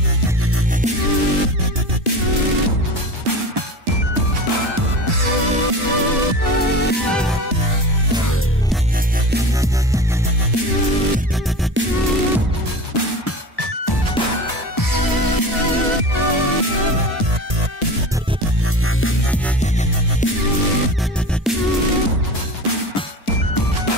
yeah, yeah.